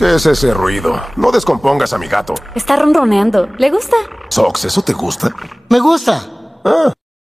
¿Qué es ese ruido? No descompongas a mi gato. Está ronroneando. ¿Le gusta? Sox, ¿eso te gusta? Me gusta. Ah,